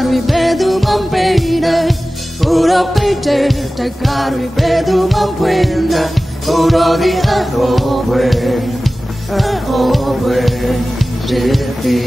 တကားတွေဘယ်သူမှမပေးနဲ့ကိုတော့ပိတ်တဲ့တကားတွေဘယ်သူမှဖွင့်နဲ့ကိုတော့ဒီအတော်ပဲအတော်ပဲဒီဒီ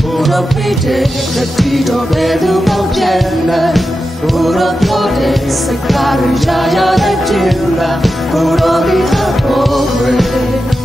ကိုတော့ပိတ်တဲ့တတိတော့ဘယ်သူမှကျန်နဲ့ကိုတော့ပြောတဲ့စကားတွေရာရာနဲ့ကျင်လာကိုတော့ဒီအတော်ပဲ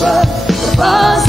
shiva Vas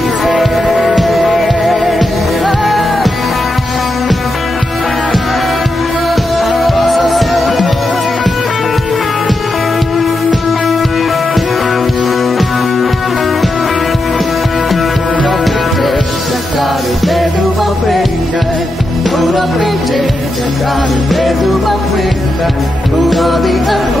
Puro príncipe, cantare, Gesù va a questa, uno di tanto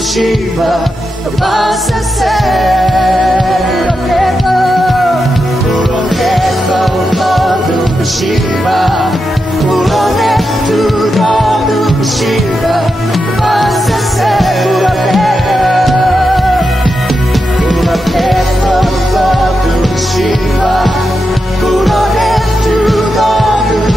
Shiva, eu possa ser.